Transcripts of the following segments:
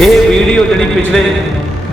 ਇਹ ਵੀਡੀਓ ਜਿਹੜੀ ਪਿਛਲੇ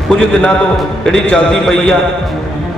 ਕੁਝ ਦਿਨਾਂ ਤੋਂ ਜਿਹੜੀ ਚੱਲਦੀ ਪਈ ਆ,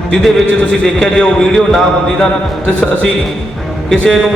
ਜਿਹਦੇ ਵਿੱਚ ਤੁਸੀਂ ਦੇਖਿਆ ਜੇ ਉਹ ਵੀਡੀਓ ਨਾ ਹੁੰਦੀ ਤਾਂ ਤੇ ਅਸੀਂ ਕਿਸੇ ਨੂੰ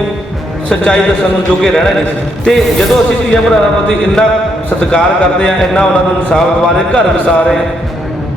ਸੱਚਾਈ ਦੱਸਣ ਨੂੰ ਜੋਗੇ ਰਹਿਣਾ ਨਹੀਂ ਸੀ। ਤੇ ਜਦੋਂ ਅਸੀਂ ਧੀਆਂ ਭਰਾਵਾਂ ਪ੍ਰਤੀ ਇੰਨਾ ਸਤਿਕਾਰ ਕਰਦੇ ਆ, ਇੰਨਾ ਉਹਨਾਂ ਨੂੰ ਇਨਸਾਫ ਦਿਵਾਰੇ ਘਰ ਵਸਾ ਰਹੇ ਆ,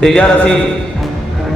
ਤੇ ਯਾਰ ਅਸੀਂ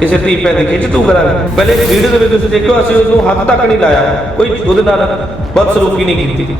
ਕਿਸੇ ਧੀ ਪੈ ਦੀ ਖਿੱਚ ਤੂੰ ਕਰਾਂਗੇ। ਪਹਿਲੇ ਵੀਡੀਓ ਦੇ ਵਿੱਚ ਤੁਸੀਂ ਦੇਖਿਓ, ਅਸੀਂ ਉਹਨੂੰ ਹੱਥ ਤੱਕ ਨਹੀਂ ਲਾਇਆ। ਕੋਈ ਉਹਦੇ ਨਾਲ ਬਦਸਲੂਕੀ ਨਹੀਂ ਕੀਤੀ।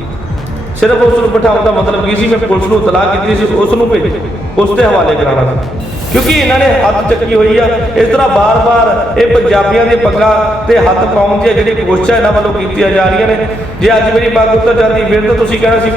ਸਿਰਫ ਉਸ ਨੂੰ ਬਿਠਾਉਣ ਦਾ ਮਤਲਬ ਕੀ ਸੀ? ਮੈਂ ਪੁਲਿਸ ਨੂੰ ਇਤਲਾਹ ਕੀਤੀ ਸੀ, ਉਸ ਨੂੰ ਭੇਜ। ਉਸ ਦੇ ਹਵਾਲੇ ਕਰਾਉਣਾ ਸੀ। ਕਿਉਂਕਿ ਇਹਨਾਂ ਨੇ ਹੱਥ ਚੱਕੀ ਹੋਈ ਆ। ਇਸ ਤਰ੍ਹਾਂ ਬਾਰ-ਬਾਰ ਇਹ ਪੰਜਾਬੀਆਂ ਦੇ ਪੱਗਾਂ ਤੇ ਹੱਥ ਪਾਉਣ ਦੀਆਂ ਜਿਹੜੀ ਕੋਸ਼ਿਸ਼ਾਂ ਇਹਨਾਂ ਵੱਲੋਂ ਕੀਤੀਆਂ ਜਾ ਰਹੀਆਂ ਨੇ, ਜੇ ਅੱਜ ਮੇਰੀ ਪੱਗ ਉੱਤਰ ਜਾਂਦੀ, ਫਿਰ ਤਾਂ ਤੁਸੀਂ ਕਹਿਣਾ ਸੀ,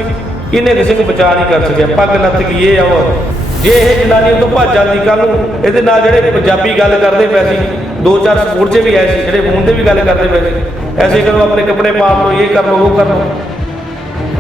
ਇਹਨੇ ਕਿਸੇ ਨੂੰ ਬਚਾ ਨਹੀਂ ਕਰ ਸਕਿਆ। ਪੱਗ ਲੱਥ ਗਈ ਇਹ ਆ ਉਹ ਜੇ ਇਹ ਜਨਾਨੀ ਤੋਂ ਭੱਜ ਜਾਂਦੀ ਕੱਲ ਨੂੰ, ਇਹਦੇ ਨਾਲ ਜਿਹੜੇ ਪੰਜਾਬੀ ਗੱਲ ਕਰਦੇ ਪਏ ਸੀ ਦੋ ਚਾਰ ਸਪੋਰਟ 'ਚ ਵੀ ਆਏ ਸੀ, ਜਿਹੜੇ ਫੋਨ ਤੇ ਵੀ ਗੱਲ ਕਰਦੇ ਪਏ ਸੀ। ਐਸੇ ਕਰੋ, ਆਪਣੇ ਕੱਪੜੇ ਪਾੜ ਲਓ, ਇਹ ਕਰ ਲਓ, ਉਹ ਕਰ ਲਓ।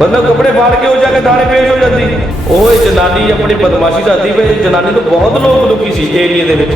ਮਤਲਬ ਕੱਪੜੇ ਫਾੜ ਕੇ ਉਹ ਜਾ ਕੇ ਥਾਣੇ ਪੇਸ਼ ਹੋ ਜਾਂਦੀ। ਉਹ ਇਹ ਜਨਾਨੀ ਆਪਣੀ ਬਦਮਾਸ਼ੀ ਦੱਸਦੀ ਪਈ ਜਨਾਨੀ ਤੋਂ ਬਹੁਤ ਲੋਕ ਲੁਕੀ ਸੀ ਏਰੀਏ ਦੇ ਵਿੱਚ।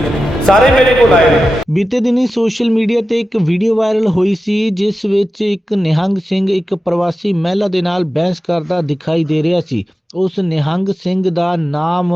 ਸਾਰੇ ਮੇਰੇ ਕੋਲ ਆਏ ਨੇ। ਬੀਤੇ ਦਿਨੀ ਸੋਸ਼ਲ ਮੀਡੀਆ ਤੇ ਇੱਕ ਵੀਡੀਓ ਵਾਇਰਲ ਹੋਈ ਸੀ, ਜਿਸ ਵਿੱਚ ਇੱਕ ਨਿਹੰਗ ਸਿੰਘ ਇੱਕ ਪ੍ਰਵਾਸੀ ਮਹਿਲਾ ਦੇ ਨਾਲ ਬਹਿਸ ਕਰਦਾ ਦਿਖਾਈ ਦੇ ਰਿਹਾ ਸੀ। ਉਸ ਨਿਹੰਗ ਸਿੰਘ ਦਾ ਨਾਮ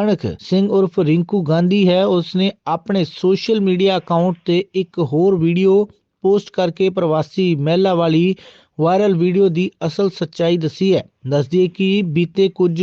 ਅਣਖ ਸਿੰਘ ਉਰਫ ਰਿੰਕੂ ਗਾਂਧੀ ਹੈ। ਉਸਨੇ ਆਪਣੇ ਸੋਸ਼ਲ ਮੀਡੀਆ ਅਕਾਊਂਟ ਤੇ ਇੱਕ ਹੋਰ ਵੀਡੀਓ ਪੋਸਟ ਕਰਕੇ ਪ੍ਰਵਾਸੀ ਮਹਿਲਾ ਵਾਲੀ ਵਾਇਰਲ ਵੀਡੀਓ ਦੀ ਅਸਲ ਸੱਚਾਈ ਦੱਸੀ ਹੈ। ਦੱਸਦੀ ਹੈ ਕਿ ਬੀਤੇ ਕੁਝ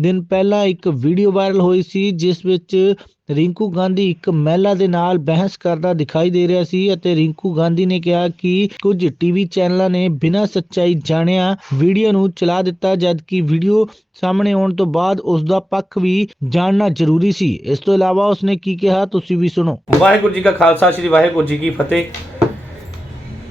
ਦਿਨ ਪਹਿਲਾਂ ਇੱਕ ਵੀਡੀਓ ਵਾਇਰਲ ਹੋਈ ਸੀ, ਜਿਸ ਵਿੱਚ ਰਿੰਕੂ ਗਾਂਧੀ ਇੱਕ ਮਹਿਲਾ ਦੇ ਨਾਲ ਬਹਿਸ ਕਰਦਾ ਦਿਖਾਈ ਦੇ ਰਿਹਾ ਸੀ ਅਤੇ ਰਿੰਕੂ ਗਾਂਧੀ ਨੇ ਕਿਹਾ ਕਿ ਕੁਝ ਟੀਵੀ ਚੈਨਲਾਂ ਨੇ ਬਿਨਾਂ ਸੱਚਾਈ ਜਾਣਿਆ ਵੀਡੀਓ ਨੂੰ ਚਲਾ ਦਿੱਤਾ, ਜਦਕਿ ਵੀਡੀਓ ਸਾਹਮਣੇ ਆਉਣ ਤੋਂ ਬਾਅਦ ਉਸ ਦਾ ਪੱਖ ਵੀ ਜਾਣਨਾ ਜ਼ਰੂਰੀ ਸੀ। ਇਸ ਤੋਂ ਇਲਾਵਾ ਉਸਨੇ ਕੀ ਕਿਹਾ, ਤੁਸੀਂ ਵੀ ਸੁਣੋ। ਵਾਹਿਗੁਰੂ ਜੀ ਕਾ ਖਾਲਸਾ, ਸ੍ਰੀ ਵਾਹਿਗੁਰੂ ਜੀ ਕੀ ਫਤਿਹ।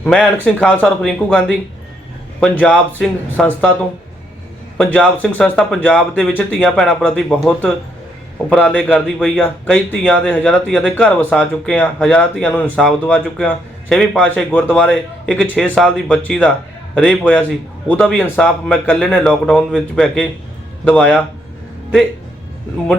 ਮੈਂ ਅਨਕ ਸਿੰਘ ਖਾਲਸਾ ਔਰ ਪ੍ਰਿੰਕੂ ਗਾਂਧੀ, ਪੰਜਾਬ ਸਿੰਘ ਸੰਸਥਾ ਤੋਂ। ਪੰਜਾਬ ਸਿੰਘ ਸੰਸਥਾ ਪੰਜਾਬ ਦੇ ਵਿੱਚ ਧੀਆਂ ਭੈਣਾਂ ਪ੍ਰਤੀ ਬਹੁਤ ਉਪਰਾਲੇ ਕਰਦੀ ਪਈ ਆ। ਕਈ ਧੀਆਂ ਦੇ, ਹਜ਼ਾਰਾਂ ਧੀਆਂ ਦੇ ਘਰ ਵਸਾ ਚੁੱਕੇ ਆ, ਹਜ਼ਾਰਾਂ ਧੀਆਂ ਨੂੰ ਇਨਸਾਫ ਦਿਵਾ ਚੁੱਕੇ ਆ। ਛੇਵੀਂ ਪਾਤਸ਼ਾਹ ਗੁਰਦੁਆਰੇ ਇੱਕ 6 ਸਾਲ ਦੀ ਬੱਚੀ ਦਾ ਰੇਪ ਹੋਇਆ ਸੀ। ਉਹਦਾ ਵੀ ਇਨਸਾਫ ਮੈਂ ਇਕੱਲੇ ਨੇ ਲੋਕਡਾਊਨ ਵਿੱਚ ਬਹਿ ਕੇ ਦਵਾਇਆ ਤੇ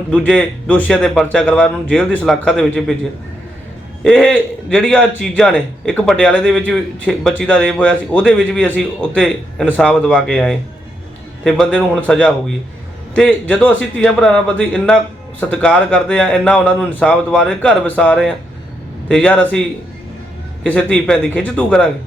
ਦੂਜੇ ਦੋਸ਼ੀਆਂ ਦੇ ਪਰਚਾ ਕਰਵਾ ਉਹਨੂੰ ਜੇਲ੍ਹ ਦੀ ਸਲਾਖਾ ਦੇ ਵਿੱਚ ਭੇਜਿਆ। ਇਹ ਜਿਹੜੀਆਂ ਚੀਜ਼ਾਂ ਨੇ, ਇੱਕ ਪਟਿਆਲੇ ਦੇ ਵਿੱਚ ਛੇ- ਬੱਚੀ ਦਾ ਰੇਪ ਹੋਇਆ ਸੀ, ਉਹਦੇ ਵਿੱਚ ਵੀ ਅਸੀਂ ਉੱਤੇ ਇਨਸਾਫ ਦਿਵਾ ਕੇ ਆਏ। ਤੇ ਬੰਦੇ ਨੂੰ ਹੁਣ ਸਜ਼ਾ ਹੋ ਗਈ ਤੇ ਜਦੋਂ ਅਸੀਂ ਧੀਆਂ ਭਰਾਵਾਂ ਪ੍ਰਤੀ ਇੰਨਾ ਸਤਿਕਾਰ ਕਰਦੇ ਆ ਇੰਨਾ ਉਹਨਾਂ ਨੂੰ ਇਨਸਾਫ ਦਿਵਾ ਰਹੇ, ਘਰ ਵਸਾ ਰਹੇ ਆ ਤੇ ਯਾਰ ਅਸੀਂ ਕਿਸੇ ਧੀ ਭੈਣ ਦੀ ਖਿੱਚ ਤੂੰ ਕਰਾਂਗੇ।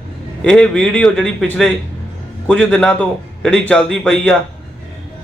ਇਹ ਵੀਡੀਓ ਜਿਹੜੀ ਪਿਛਲੇ ਕੁਝ ਦਿਨਾਂ ਤੋਂ ਜਿਹੜੀ ਚੱਲਦੀ ਪਈ ਆ,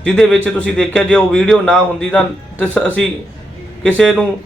ਜਿਹਦੇ ਵਿੱਚ ਤੁਸੀਂ ਦੇਖਿਆ, ਜੇ ਉਹ ਵੀਡੀਓ ਨਾ ਹੁੰਦੀ ਤਾਂ ਸ- ਅਸੀਂ ਕਿਸੇ ਨੂੰ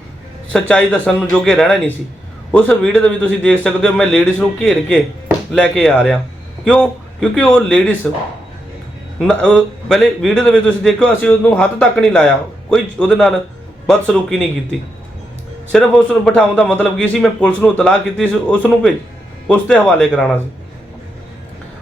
ਸੱਚਾਈ ਦੱਸਣ ਨੂੰ ਜੋਗੇ ਰਹਿਣਾ ਨਹੀਂ ਸੀ। ਉਸ ਵੀਡੀਓ ਦੇ ਵਿੱਚ ਤੁਸੀਂ ਦੇਖ ਸਕਦੇ ਹੋ, ਮੈਂ ਲੇਡੀਜ਼ ਨੂੰ ਘੇਰ ਕੇ ਲੈ ਕੇ ਆ ਰਿਹਾ। ਕਿਉਂ? ਕਿਉਂਕਿ ਉਹ ਲੇਡੀਜ਼ ਪਹਿਲੇ ਵੀਡੀਓ ਦੇ ਵਿੱਚ ਤੁਸੀਂ ਦੇਖਿਓ, ਅਸੀਂ ਉਹਨੂੰ ਹੱਥ ਤੱਕ ਨਹੀਂ ਲਾਇਆ। ਕੋਈ ਉਹਦੇ ਨਾਲ ਬਦਸਲੂਕੀ ਨਹੀਂ ਕੀਤੀ। ਸਿਰਫ ਉਸ ਨੂੰ ਬਿਠਾਉਣ ਦਾ ਮਤਲਬ ਕੀ ਸੀ, ਮੈਂ ਪੁਲਿਸ ਨੂੰ ਇਤਲਾਹ ਕੀਤੀ ਸੀ, ਉਸ ਨੂੰ ਭੇਜ, ਉਸ ਦੇ ਹਵਾਲੇ ਕਰਾਉਣਾ ਸੀ।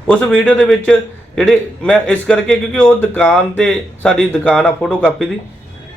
ਉਸ ਵੀਡੀਓ ਦੇ ਵਿੱਚ ਜਿਹੜੇ ਮੈਂ ਇਸ ਕਰਕੇ, ਕਿਉਂਕਿ ਉਹ ਦੁਕਾਨ ਤੇ ਸਾਡੀ ਦੁਕਾਨ ਆ ਫੋਟੋਕਾਪੀ ਦੀ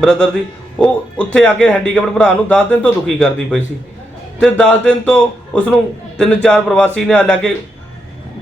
ਬ੍ਰਦਰ ਦੀ, ਉਹ ਉੱਥੇ ਆ ਕੇ ਹੈਂਡੀਕੈਪਡ ਭਰਾ ਨੂੰ 10 ਦਿਨ ਤੋਂ ਦੁਖੀ ਕਰਦੀ ਪਈ ਸੀ। ਤੇ 10 ਦਿਨ ਤੋਂ ਉਸ ਨੂੰ ਤਿੰਨ ਚਾਰ ਪ੍ਰਵਾਸੀ ਨੇ ਲੈ ਕੇ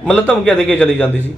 ਮਤਲਬ ਧਮਕੀਆਂ ਦੇ ਕੇ ਚਲੀ ਜਾਂਦੀ ਸੀ।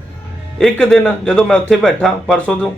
ਇੱਕ ਦਿਨ ਜਦੋਂ ਮੈਂ ਉੱਥੇ ਬੈਠਾ ਪਰਸੋਂ ਤੋਂ,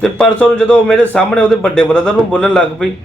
ਤੇ ਪਰਸੋਂ ਨੂੰ ਜਦੋਂ ਮੇਰੇ ਸਾਹਮਣੇ ਉਹਦੇ ਵੱਡੇ ਬ੍ਰਦਰ ਨੂੰ ਬੋਲਣ ਲੱਗ ਪਈ,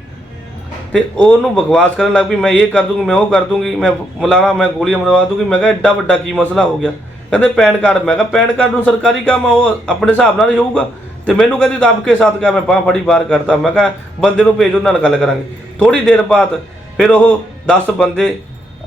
ਤੇ ਉਹਨੂੰ ਬਕਵਾਸ ਕਰਨ ਲੱਗ ਪਈ, ਮੈਂ ਇਹ ਕਰ ਦੂੰਗੀ, ਮੈਂ ਉਹ ਕਰ ਦੂੰਗੀ, ਮੈਂ ਮਲਾਣਾ ਮੈਂ ਗੋਲੀਆਂ ਮਰਵਾ ਦੂੰਗੀ, ਮੈਂ ਕਿਹਾ ਐਡਾ ਵੱਡਾ ਕੀ ਮਸਲਾ ਹੋ ਗਿਆ। ਕਹਿੰਦੇ, ਪੈਨ ਕਾਰਡ, ਮੈਂ ਕਿਹਾ, ਪੈਨ ਕਾਰਡ ਨੂੰ ਸਰਕਾਰੀ ਕੰਮ ਉਹ ਆਪਣੇ ਹਿਸਾਬ ਨਾਲ ਹੀ ਹੋਊਗਾ। ਤੇ ਮੈਨੂੰ ਕਹਿੰਦੀ ਤਾਂ ਆਪਕੇ ਸਾਥ ਕਿਆ ਮੈਂ ਬਾਂਹ ਫੜੀ ਬਾਹਰ ਕਰਤਾ। ਮੈਂ ਕਿਹਾ, ਬੰਦੇ ਨੂੰ ਭੇਜੋ, ਨਾਲ ਗੱਲ ਕਰਾਂਗੇ। ਥੋੜੀ ਦੇਰ ਬਾਅਦ ਫਿਰ ਉਹ 10 ਬੰਦੇ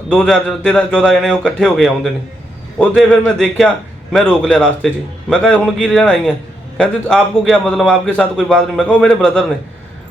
2013 14 ਜਣੇ ਉਹ ਇਕੱਠੇ ਹੋ ਕੇ ਆਉਂਦੇ ਨੇ। ਉਹਦੇ ਫਿਰ ਮੈਂ ਦੇਖਿਆ, ਮੈਂ ਰੋਕ ਲਿਆ ਰਾਸਤੇ 'ਚ। ਮੈਂ ਕਿਹਾ, ਹੁਣ ਕੀ ਲੈਣ ਆਈ ਹੈ ਕਹਿੰਦੀ, ਆਪਕੋ ਕੀ ਮਤਲਬ, ਆਪਕੇ ਸਾਥ ਕੋਈ ਬਾਤ ਨਹੀਂ। ਮੈਂ ਕਿਹਾ, ਉਹ ਮੇਰੇ ਬ੍ਰਦਰ ਨੇ।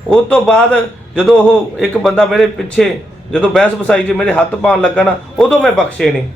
ਉਸ ਤੋਂ ਬਾਅਦ ਜਦੋਂ ਉਹ ਇੱਕ ਬੰਦਾ ਮੇਰੇ ਪਿੱਛੇ, ਜਦੋਂ ਬਹਿਸ ਵਸਾਈ ਜੇ ਮੇਰੇ ਹੱਥ ਪਾਉਣ ਲੱਗਾ ਨਾ, ਉਦੋਂ ਮੈਂ ਬਖਸ਼ੇ ਨਹੀਂ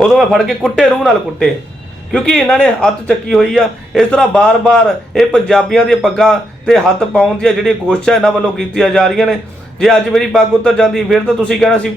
ਉਦੋਂ ਮੈਂ ਫੜ ਕੇ ਕੁੱਟੇ, ਰੂਹ ਨਾਲ ਕੁੱਟੇ। ਕਿਉਂਕਿ ਇਹਨਾਂ ਨੇ ਹੱਥ ਚੱਕੀ ਹੋਈ ਆ। ਇਸ ਤਰ੍ਹਾਂ ਬਾਰ-ਬਾਰ ਇਹ ਪੰਜਾਬੀਆਂ ਦੀਆਂ ਪੱਗਾਂ ਤੇ ਹੱਥ ਪਾਉਣ ਦੀਆਂ ਜਿਹੜੀਆਂ ਕੋਸ਼ਿਸ਼ਾਂ ਇਹਨਾਂ ਵੱਲੋਂ ਕੀਤੀਆਂ ਜਾ ਰਹੀਆਂ ਨੇ। ਜੇ ਅੱਜ ਮੇਰੀ ਪੱਗ ਉੱਤਰ ਜਾਂਦੀ, ਫਿਰ ਤਾਂ ਤੁਸੀਂ ਕਹਿਣਾ ਸੀ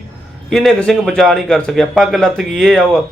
ਇਹਨੇ ਸਿੰਘ ਬਚਾ ਨਹੀਂ ਕਰ ਸਕਿਆ। ਪੱਗ ਲੱਥ ਗਈ, ਇਹ ਆ ਉਹ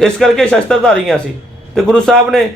ਇਸ ਕਰਕੇ ਸ਼ਸਤਰਧਾਰੀਆਂ ਸੀ ਤੇ ਗੁਰੂ ਸਾਹਿਬ ਨੇ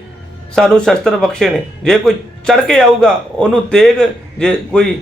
ਸਾਨੂੰ ਸ਼ਸਤਰ ਬਖਸ਼ੇ ਨੇ। ਜੇ ਕੋਈ ਚੜ ਕੇ ਆਊਗਾ, ਉਹਨੂੰ ਤੇਗ, ਜੇ ਕੋਈ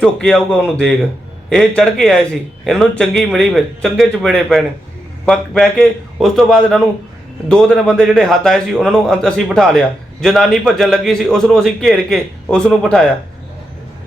ਝੁੱਕ ਕੇ ਆਊਗਾ, ਉਹਨੂੰ ਦੇਗ। ਇਹ ਚੜ ਕੇ ਆਏ ਸੀ। ਇਹਨਾਂ ਨੂੰ ਚੰਗੀ ਮਿਲੀ ਫਿਰ। ਚੰਗੇ ਚਪੇੜੇ ਪੈਣੇ। ਪੱਕ ਪੈ ਕੇ ਉਸ ਤੋਂ ਬਾਅਦ ਇਹਨਾਂ ਨੂੰ ਦੋ ਤਿੰਨ ਬੰਦੇ ਜਿਹੜੇ ਹੱਥ ਆਏ ਸੀ, ਉਹਨਾਂ ਨੂੰ ਅੰਤ- ਅਸੀਂ ਬਿਠਾ ਲਿਆ। ਜਨਾਨੀ ਭੱਜਣ ਲੱਗੀ ਸੀ, ਉਸ ਨੂੰ ਅਸੀਂ ਘੇਰ ਕੇ ਉਸ ਨੂੰ ਬਿਠਾਇਆ।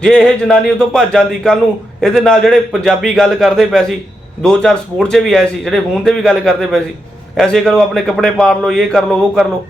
ਜੇ ਇਹ ਜਨਾਨੀ ਉਦੋਂ ਭੱਜ ਜਾਂਦੀ ਕੱਲ ਨੂੰ ਇਹਦੇ ਨਾਲ ਜਿਹੜੇ ਪੰਜਾਬੀ ਗੱਲ ਕਰਦੇ ਪਏ ਸੀ, ਦੋ ਚਾਰ ਸਪੋਰਟ 'ਚ ਵੀ ਆਏ ਸੀ, ਜਿਹੜੇ ਫੋਨ ਤੇ ਵੀ ਗੱਲ ਕਰਦੇ ਪਏ ਸੀ, ਐਸੇ ਕਰੋ, ਆਪਣੇ ਕੱਪੜੇ ਪਾੜ ਲਓ, ਇਹ ਕਰ ਲਓ, ਉਹ ਕਰ ਲਓ।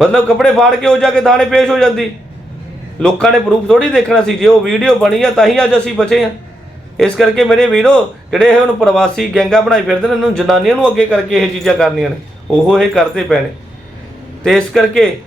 ਮਤਲਬ ਕੱਪੜੇ ਫਾੜ ਕੇ ਉਹ ਜਾ ਕੇ ਥਾਣੇ ਪੇਸ਼ ਹੋ ਜਾਂਦੀ। ਲੋਕਾਂ ਨੇ ਪ੍ਰੂਫ ਥੋੜੀ ਦੇਖਣਾ ਸੀ, ਜੇ ਉਹ ਵੀਡੀਓ ਬਣੀ ਆ, ਤਾਂ ਹੀ ਅੱਜ ਅਸੀਂ ਬਚੇ ਆ। ਇਸ ਕਰਕੇ ਮੇਰੇ ਵੀਰੋ, ਜਿਹੜੇ ਇਹ ਹੁਣ ਪ੍ਰਵਾਸੀ ਗੈਂਗਾ ਬਣਾਈ ਫਿਰਦੇ ਨੇ, ਇਹਨਾਂ ਨੂੰ ਜਨਾਨੀਆਂ ਨੂੰ ਅੱਗੇ ਕਰਕੇ ਇਹ ਚੀਜ਼ਾਂ ਕਰਨੀਆਂ ਨੇ। ਉਹ ਇਹ ਕਰਦੇ ਪਏ ਨੇ ਤੇ ਇਸ ਕਰਕੇ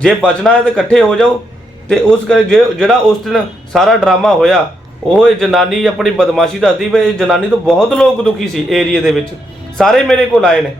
ਜੇ ਬਚਣਾ ਹੈ ਤਾਂ ਇਕੱਠੇ ਹੋ ਜਾਓ ਤੇ ਉਸ ਕਰ ਜੇ ਜਿਹੜਾ ਉਸ ਦਿਨ ਸਾਰਾ ਡਰਾਮਾ ਹੋਇਆ, ਉਹ ਇਹ ਜਨਾਨੀ ਆਪਣੀ ਬਦਮਾਸ਼ੀ ਦੱਸਦੀ ਵੀ ਇਹ ਜਨਾਨੀ ਤੋਂ ਬਹੁਤ ਲੋਕ ਦੁਖੀ ਸੀ ਏਰੀਏ ਦੇ ਵਿੱਚ। ਸਾਰੇ ਮੇਰੇ ਕੋਲ ਆਏ ਨੇ।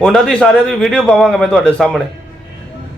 ਉਹਨਾਂ ਦੀ ਸਾਰਿਆਂ ਦੀ ਵੀਡੀਓ ਪਾਵਾਂਗਾ ਮੈਂ ਤੁਹਾਡੇ ਸਾਹਮਣੇ।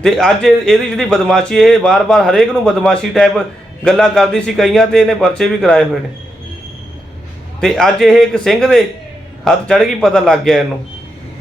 ਤੇ ਅੱਜ ਇਹਦੀ ਜਿਹੜੀ ਬਦਮਾਸ਼ੀ, ਇਹ ਵਾਰ-ਵਾਰ ਹਰੇਕ ਨੂੰ ਬਦਮਾਸ਼ੀ ਟਾਈਪ ਗੱਲਾਂ ਕਰਦੀ ਸੀ ਕਈਆਂ ਤੇ ਇਹਨੇ ਪਰਚੇ ਵੀ ਕਰਾਏ ਹੋਏ ਨੇ। ਤੇ ਅੱਜ ਇਹ ਇੱਕ ਸਿੰਘ ਦੇ ਹੱਥ ਚੜ ਗਈ ਪਤਾ ਲੱਗ ਗਿਆ ਇਹਨੂੰ।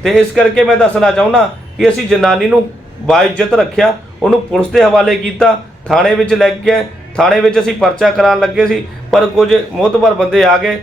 ਤੇ ਇਸ ਕਰਕੇ ਮੈਂ ਦੱਸਣਾ ਚਾਹੁੰਦਾ ਕਿ ਅਸੀਂ ਜਨਾਨੀ ਨੂੰ ਬਾਇਜ਼ਤ ਰੱਖਿਆ, ਉਹਨੂੰ ਪੁਲਿਸ ਦੇ ਹਵਾਲੇ ਕੀਤਾ, ਥਾਣੇ ਵਿੱਚ ਲੈ ਕੇ ਥਾਣੇ ਵਿੱਚ ਅਸੀਂ ਪਰਚਾ ਕਰਾਉਣ ਲੱਗੇ ਸੀ, ਪਰ ਕੁਝ ਮੋਤਬਰ ਬੰਦੇ ਆ ਗਏ,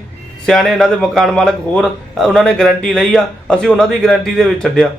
ਸਿਆਣੇ ਇਹਨਾਂ ਦੇ ਮਕਾਨ ਮਾਲਕ ਹੋਰ, ਉਹਨਾਂ ਨੇ ਗਾਰੰਟੀ ਲਈ ਆ, ਅਸੀਂ ਉਹਨਾਂ ਦੀ ਗਾਰੰਟੀ ਦੇ ਵਿੱਚ ਛੱਡਿਆ।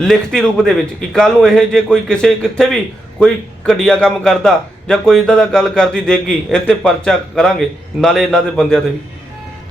ਲਿਖਤੀ ਰੂਪ ਦੇ ਵਿੱਚ ਕਿ ਕੱਲ ਨੂੰ ਇਹ ਜੇ ਕੋਈ ਕਿਸੇ, ਕਿੱਥੇ ਵੀ ਕੋਈ ਘਟੀਆ ਕੰਮ ਕਰਦਾ ਜਾਂ ਕੋਈ ਇਦਾਂ ਦਾ ਗੱਲ ਕਰਦੀ ਦੇਗੀ ਇੱਥੇ ਪਰਚਾ ਕਰਾਂਗੇ, ਨਾਲੇ ਇਹਨਾਂ ਦੇ ਬੰਦਿਆਂ ਤੇ ਵੀ।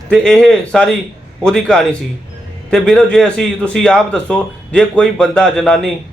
ਤੇ ਇਹ ਸਾਰੀ ਉਹਦੀ ਕਹਾਣੀ ਸੀ। ਤੇ ਵੀਰੋ, ਜੇ ਅਸੀਂ, ਤੁਸੀਂ ਆਪ ਦੱਸੋ, ਜੇ ਕੋਈ ਬੰਦਾ, ਜਨਾਨੀ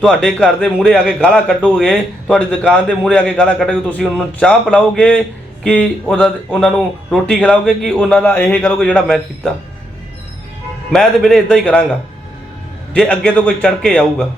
ਤੁਹਾਡੇ ਘਰ ਦੇ ਮੂਹਰੇ ਆ ਕੇ ਗਾਲਾਂ ਕੱਢੋਗੇ, ਤੁਹਾਡੀ ਦੁਕਾਨ ਦੇ ਮੂਹਰੇ ਆ ਕੇ ਗਾਲਾਂ ਕੱਢੋਗੇ, ਤੁਸੀਂ ਉਹਨਾਂ ਨੂੰ ਚਾਹ ਪਿਲਾਓਗੇ ਕਿ ਉਹਦਾ, ਉਹਨਾਂ ਨੂੰ ਰੋਟੀ ਖਿਲਾਓਗੇ ਕਿ ਉਹਨਾਂ ਦਾ ਇਹ ਕਰੋਗੇ ਜਿਹੜਾ ਮੈਂ ਕੀਤਾ? ਮੈਂ ਤੇ ਵੀਰੇ ਇਦਾਂ ਹੀ ਕਰਾਂਗਾ। ਜੇ ਅੱਗੇ ਤੋਂ ਕੋਈ ਚੜ ਕੇ ਆਊਗਾ,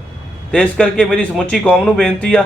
ਤੇ ਇਸ ਕਰਕੇ ਮੇਰੀ ਸਮੁੱਚੀ ਕੌਮ ਨੂੰ ਬੇਨਤੀ ਆ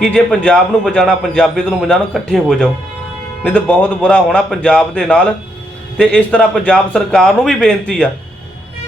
ਕਿ ਜੇ ਪੰਜਾਬ ਨੂੰ ਬਚਾਉਣਾ ਪੰਜਾਬੀਅਤ ਨੂੰ ਬਚਾਉਣਾ, ਇਕੱਠੇ ਹੋ ਜਾਓ। ਨਹੀਂ ਤਾਂ ਬਹੁਤ ਬੁਰਾ ਹੋਣਾ ਪੰਜਾਬ ਦੇ ਨਾਲ। ਤੇ ਇਸ ਤਰ੍ਹਾਂ ਪੰਜਾਬ ਸਰਕਾਰ ਨੂੰ ਵੀ ਬੇਨਤੀ ਆ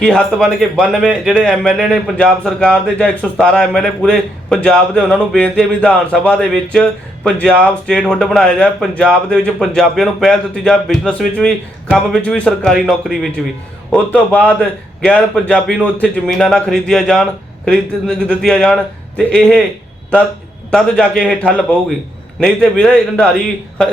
ਕਿ ਹੱਥ ਬਨ ਕੇ 92 ਜਿਹੜੇ ਐਮਐਲਏ ਨੇ ਪੰਜਾਬ ਸਰਕਾਰ ਦੇ ਜਾਂ 117 ਐਮਐਲਏ ਪੂਰੇ ਪੰਜਾਬ ਦੇ ਉਹਨਾਂ ਨੂੰ ਬੇਨਤੀ ਹੈ ਵੀ ਵਿਧਾਨ ਸਭਾ ਦੇ ਵਿੱਚ ਪੰਜਾਬ ਸਟੇਟ ਹੁੱਡ ਬਣਾਇਆ ਜਾਏ, ਪੰਜਾਬ ਦੇ ਵਿੱਚ ਪੰਜਾਬੀਆਂ ਨੂੰ ਪਹਿਲ ਦਿੱਤੀ ਜਾਏ ਬਿਜ਼ਨਸ ਵਿੱਚ ਵੀ, ਕੰਮ ਵਿੱਚ ਵੀ, ਸਰਕਾਰੀ ਨੌਕਰੀ ਵਿੱਚ ਵੀ। ਉਸ ਤੋਂ ਬਾਅਦ ਗੈਰ ਪੰਜਾਬੀ ਨੂੰ ਉੱਥੇ ਜ਼ਮੀਨਾਂ ਨਾ ਖਰੀਦੀਆਂ ਜਾਣ, ਖਰੀਦ ਦਿੱਤੀਆਂ ਜਾਣ ਤੇ ਇਹ ਤਦ ਤਦ ਜਾ ਕੇ ਇਹ ਠੱਲ ਪਊਗੀ। ਨਹੀਂ ਤੇ ਵੀਰੇ, ਢੰਡਾਰੀ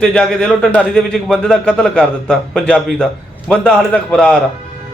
ਤੇ ਜਾ ਕੇ ਦੇ ਲੋ ਢੰਡਾਰੀ ਦੇ ਵਿੱਚ ਇੱਕ ਬੰਦੇ ਦਾ ਕਤਲ ਕਰ ਦਿੱਤਾ, ਪੰਜਾਬੀ ਦਾ। ਬੰਦਾ ਹਾਲੇ ਤੱਕ ਫਰਾਰ ਆ।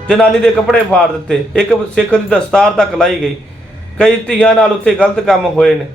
ਜਨਾਨੀ ਦੇ ਕੱਪੜੇ ਫਾੜ ਦਿੱਤੇ। ਇੱਕ ਸਿੱਖ ਦੀ ਦਸਤਾਰ ਤੱਕ ਲਾਈ ਗਈ। ਕਈ ਧੀਆਂ ਨਾਲ ਉੱਥੇ ਗਲਤ ਕੰਮ ਹੋਏ ਨੇ।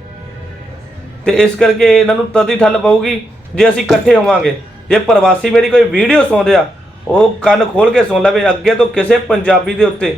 ਤੇ ਇਸ ਕਰਕੇ ਇਹਨਾਂ ਨੂੰ ਤਦੀ ਠੱਲ ਪਊਗੀ ਜੇ ਅਸੀਂ ਇਕੱਠੇ ਹੋਵਾਂਗੇ। ਜੇ ਪ੍ਰਵਾਸੀ ਮੇਰੀ ਕੋਈ ਵੀਡੀਓ ਸੁਣ ਰਿਹਾ ਉਹ ਕੰਨ ਖੋਲ ਕੇ ਸੁਣ ਲਵੇ ਅੱਗੇ ਤੋਂ ਕਿਸੇ ਪੰਜਾਬੀ ਦੇ ਉੱਤੇ।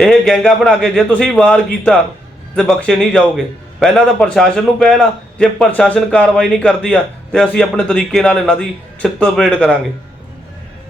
ਇਹ ਗੈਂਗਾ ਬਣਾ ਕੇ ਜੇ ਤੁਸੀਂ ਵਾਰ ਕੀਤਾ ਤੇ ਬਖਸ਼ੇ ਨਹੀਂ ਜਾਓਗੇ। ਪਹਿਲਾਂ ਤਾਂ ਪ੍ਰਸ਼ਾਸਨ ਨੂੰ ਪਹਿਲ ਆ। ਜੇ ਪ੍ਰਸ਼ਾਸਨ ਕਾਰਵਾਈ ਨਹੀਂ ਕਰਦੀ ਆ, ਤੇ ਅਸੀਂ ਆਪਣੇ ਤਰੀਕੇ ਨਾਲ ਇਹਨਾਂ ਦੀ ਛਿੱਤਰ ਪਰੇਡ ਕਰਾਂਗੇ।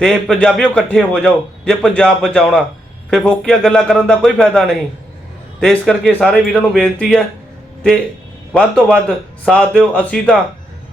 ਤੇ ਪੰਜਾਬੀਓ ਇਕੱਠੇ ਹੋ ਜਾਓ, ਜੇ ਪੰਜਾਬ ਬਚਾਉਣਾ, ਫਿਰ ਫੋਕੀਆਂ ਗੱਲਾਂ ਕਰਨ ਦਾ ਕੋਈ ਫਾਇਦਾ ਨਹੀਂ। ਤੇ ਇਸ ਕਰਕੇ ਸਾਰੇ ਵੀਰਾਂ ਨੂੰ ਬੇਨਤੀ ਹੈ ਤੇ ਵੱਧ ਤੋਂ ਵੱਧ ਸਾਥ ਦਿਓ। ਅਸੀਂ ਤਾਂ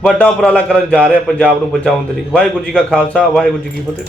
ਵੱਡਾ ਉਪਰਾਲਾ ਕਰਨ ਜਾ ਰਹੇ ਹਾਂ ਪੰਜਾਬ ਨੂੰ ਬਚਾਉਣ ਦੇ ਲਈ। ਵਾਹਿਗੁਰੂ ਜੀ ਕਾ ਖਾਲਸਾ, ਵਾਹਿਗੁਰੂ ਜੀ ਕੀ ਫਤਿਹ।